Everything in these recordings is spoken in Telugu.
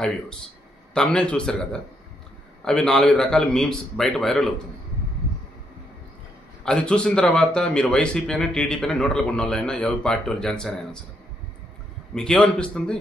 హై వ్యూవర్స్ తమ్నే చూశారు కదా? అవి నాలుగైదు రకాల మీమ్స్ బయట వైరల్ అవుతుంది అది చూసిన తర్వాత మీరు వైసీపీ అయినా టీడీపీ అయినా న్యూట్రల్గా ఉన్న వాళ్ళైనా ఎవరి పార్టీ వాళ్ళు జనసేన అయినా సరే మీకేమనిపిస్తుంది?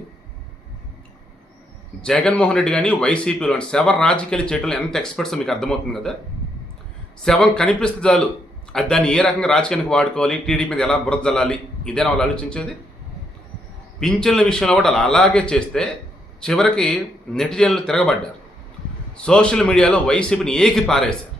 జగన్మోహన్ రెడ్డి కానీ వైసీపీలో శవ రాజకీయాలు చేయడంలో ఎంత ఎక్స్పర్ట్స్ మీకు అర్థమవుతుంది కదా? శవం కనిపిస్తే చాలు. అది దాన్ని ఏ రకంగా రాజకీయానికి వాడుకోవాలి? టీడీపీ మీద ఎలా బురద జల్లాలి? ఇదేనా వాళ్ళు ఆలోచించేది? పింఛన్ల విషయంలో కూడా అలాగే చేస్తే చివరికి నెటిజన్లు తిరగబడ్డారు. సోషల్ మీడియాలో వైసీపీని ఏకి పారేశారు.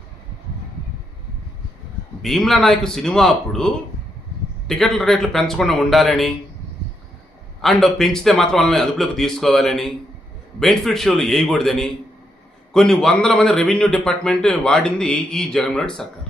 భీమ్లా నాయక్ సినిమా అప్పుడు టికెట్ల రేట్లు పెంచకుండా ఉండాలని అండ్ పెంచితే మాత్రం వాళ్ళని అదుపులోకి తీసుకోవాలని బెనిఫిట్ షోలు వేయకూడదని కొన్ని వందల మంది రెవెన్యూ డిపార్ట్మెంట్ వాడింది ఈ జగన్మోహన్ రెడ్డి సర్కార్.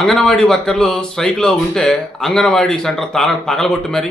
అంగన్వాడీ వర్కర్లు స్ట్రైక్లో ఉంటే అంగన్వాడీ సెంటర్ తాళాలు పగలగొట్టి మరి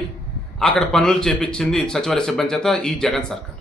అక్కడ పనులు చేపించింది సచివాలయ సిబ్బంది చేత ఈ జగన్ సర్కార్.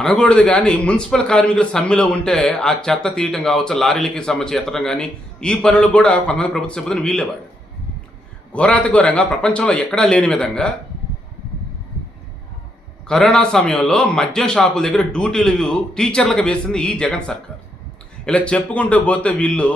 అనకూడదు కానీ మున్సిపల్ కార్మికులు సమ్మెలో ఉంటే ఆ చెత్త తీయటం కావచ్చు లారీలకి సంబంధించి ఎత్తడం కానీ ఈ పనులు కూడా కొంతమంది ప్రభుత్వ సిబ్బందిని వీళ్ళేవాడు ఘోరాతి ఘోరంగా ప్రపంచంలో ఎక్కడా లేని విధంగా కరోనా సమయంలో మద్యం షాపుల దగ్గర డ్యూటీలు టీచర్లకు వేసింది ఈ జగన్ సర్కార్. ఇలా చెప్పుకుంటూ పోతే వీళ్ళు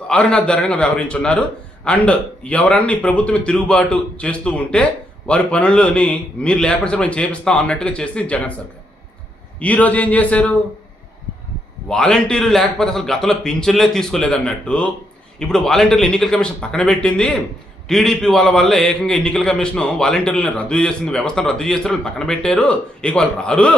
దారుణ దారుణంగా వ్యవహరించున్నారు. అండ్ ఎవరన్నా ఈ ప్రభుత్వం తిరుగుబాటు చేస్తూ ఉంటే వారి పనుల్లోని మీరు లేకపోతే మేము చేపిస్తాం అన్నట్టుగా చేసింది జగన్ సర్కార్. ఈ రోజు ఏం చేశారు? వాలంటీర్లు లేకపోతే అసలు గతంలో పింఛన్లే తీసుకోలేదన్నట్టు ఇప్పుడు వాలంటీర్లు ఎన్నికల కమిషన్ పక్కన పెట్టింది. టీడీపీ వాళ్ళ వల్ల ఏకంగా ఎన్నికల కమిషన్ వాలంటీర్లను రద్దు చేసింది వ్యవస్థను రద్దు చేస్తారు వాళ్ళని పక్కన పెట్టారు. ఇక వాళ్ళు రారు.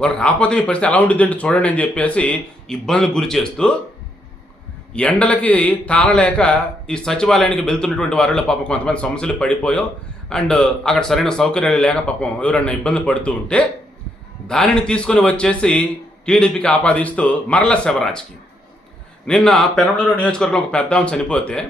వాళ్ళు రాకపోతే మీ పరిస్థితి ఎలా ఉంటుంది అంటే చూడండి అని చెప్పేసి ఇబ్బందులు గురి చేస్తూ ఎండలకి తాళలేక ఈ సచివాలయానికి వెళ్తున్నటువంటి వారిలో పాపం కొంతమంది సమస్యలు పడిపోయో అండ్ అక్కడ సరైన సౌకర్యాలు లేక పాపం ఎవరన్నా ఇబ్బంది పడుతూ ఉంటే దానిని తీసుకొని వచ్చేసి టీడీపీకి ఆపాదిస్తూ మరల శివరాజ్కి నిన్న పెరంలో నియోజకవర్గంలో ఒక పెద్ద చనిపోతే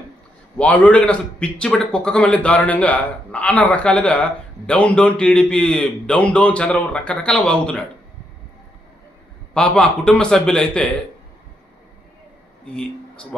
వాడు అసలు పిచ్చి పెట్టి కుక్కకు మళ్ళీ దారుణంగా నానా రకాలుగా down down TDP down down Chandrababu రకరకాల వాగుతున్నాడు. పాపం ఆ కుటుంబ సభ్యులైతే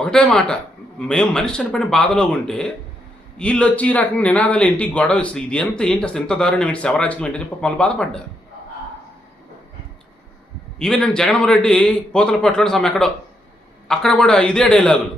ఒకటే మాట. మేము మనిషి చనిపోయిన బాధలో ఉంటే వీళ్ళు వచ్చి ఈ రకంగా నినాదాలు ఏంటి గొడవ అసలు ఇది ఎంత ఏంటి అసలు ఎంత దారుణం ఏంటి శవరాజకీయం ఏంటి చెప్పి వాళ్ళు బాధపడ్డారు. ఈవెన్ నేను జగన్మోహన్ రెడ్డి పోతల పట్ల సమ ఎక్కడో అక్కడ కూడా ఇదే డైలాగులు.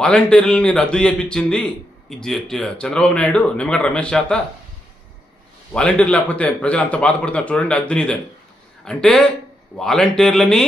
వాలంటీర్లని రద్దు చేపించింది చంద్రబాబు నాయుడు నిమ్మగడ్డ రమేష్ చేత. వాలంటీర్ లేకపోతే ప్రజలు అంత బాధపడుతున్నారు చూడండి అద్దునిదని అంటే వాలంటీర్లని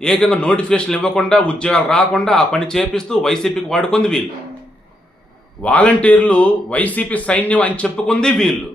ఏకంగా నోటిఫికేషన్ ఇవ్వకుండా ఉద్యోగాలు రాకుండా ఆ పని చేపిస్తూ వైసీపీకి వాడుకుంది వీళ్ళు. వాలంటీర్లు వైసీపీ సైన్యం అని చెప్పుకుంది వీళ్ళు.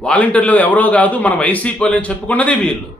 వాలంటీర్లు ఎవరో కాదు మన వైసీపీ వాళ్ళని చెప్పుకున్నది వీళ్ళు.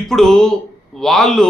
ఇప్పుడు వాళ్ళు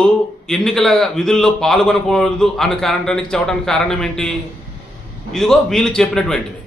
ఎన్నికల విధుల్లో పాల్గొనకూడదు అని కారణానికి చెప్పడానికి కారణం ఏంటి? ఇదిగో వీళ్ళు చెప్పినటువంటివి.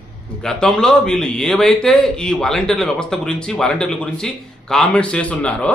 గతంలో వీళ్ళు ఏవైతే ఈ వాలంటీర్ల వ్యవస్థ గురించి వాలంటీర్ల గురించి కామెంట్స్ చేస్తున్నారో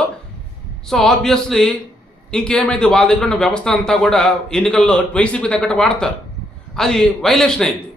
సో ఆబ్వియస్లీ ఇంకేమైతే వాళ్ళ దగ్గర ఉన్న వ్యవస్థ అంతా కూడా ఎన్నికల్లో వైసీపీ తగ్గట్టు వాడతారు. అది వైలేషన్ అయింది.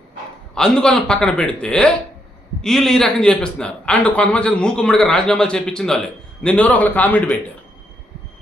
అందువలన పక్కన పెడితే వీళ్ళు ఈ రకం చేపిస్తున్నారు. అండ్ కొంతమంది మూకుమ్మడిగా రాజీనామాలు చేపించింది వాళ్ళే. నిన్న ఎవరో ఒకళ్ళు కామెంట్ పెట్టారు.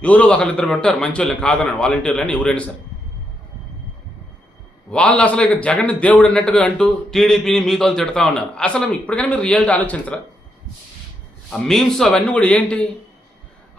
ఎవరో ఒకళ్ళిద్దరు పెట్టారు. మంచి వాళ్ళని కాదన్నాడు. వాలంటీర్లు అని ఎవరైనా సరే. వాళ్ళు అసలు ఇక జగన్ దేవుడు అన్నట్టుగా అంటూ టీడీపీని మీతో తిడతా ఉన్నారు. అసలు ఇప్పటికైనా మీరు రియాలిటీ ఆలోచించరా? ఆ మీమ్స్ అవన్నీ కూడా ఏంటి?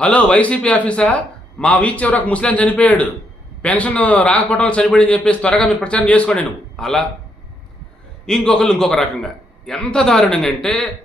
హలో వైసీపీ ఆఫీసా మా వీచ్ ఎవరు ఒక ముస్లిం చనిపోయాడు. పెన్షన్ రాకపోవడం చనిపోయింది చనిపోయాడని చెప్పేసి త్వరగా మీరు ప్రచారం చేసుకోండి నువ్వు. అలా? ఇంకొకరు ఇంకొక రకంగా. ఎంత దారుణంగా అంటే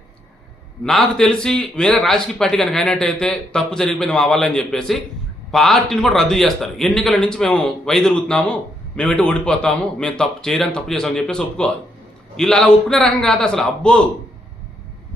నాకు తెలిసి వేరే రాజకీయ పార్టీ కనుక అయినట్టయితే తప్పు జరిగిపోయింది మా వాళ్ళని చెప్పేసి పార్టీని కూడా రద్దు చేస్తారు. ఎన్నికల నుంచి మేము వైదొలుగుతున్నాము మేము ఎటు ఓడిపోతాము మేము తప్పు చేయడానికి తప్పు చేసామని చెప్పేసి ఒప్పుకోవాలి. వీళ్ళు అలా ఒప్పుకునే రకం కాదు అసలు. అబ్బో!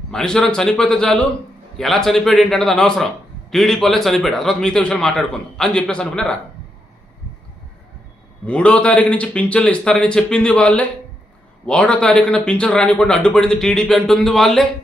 మనిషి చనిపోతే చాలు. ఎలా చనిపోయాడు ఏంటన్నది అనవసరం. టీడీపీ వాళ్ళే చనిపోయాడు ఆ తర్వాత మిగతా విషయాలు మాట్లాడుకుందాం. అని చెప్పేసి అనుకునే రకం మూడో తారీఖు నుంచి పింఛన్లు ఇస్తారని చెప్పింది వాళ్ళే. ఒకటో తారీఖున పింఛన్లు రానికుండా అడ్డుపడింది టీడీపీ అంటుంది వాళ్ళే.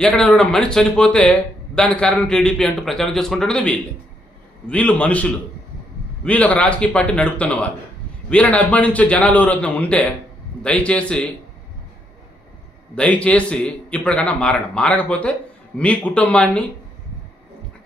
ఎక్కడ మనిషి చనిపోతే దాని కారణం టీడీపీ అంటూ ప్రచారం చేసుకుంటున్నది వీళ్ళే. వీళ్ళు మనుషులు. వీళ్ళు ఒక రాజకీయ పార్టీ నడుపుతున్న వాళ్ళు. వీళ్ళని అభిమానించే జనాలు ఎవరైనా ఉంటే దయచేసి దయచేసి ఇప్పటికన్నా మారండి. మారకపోతే మీ కుటుంబాన్ని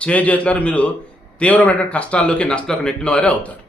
చేజేతులారు మీరు తీవ్రమైన కష్టాల్లోకి నష్టాలకు నెట్టిన వారే అవుతారు.